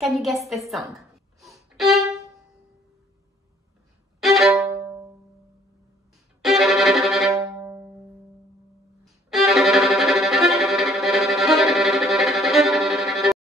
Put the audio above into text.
Can you guess this song?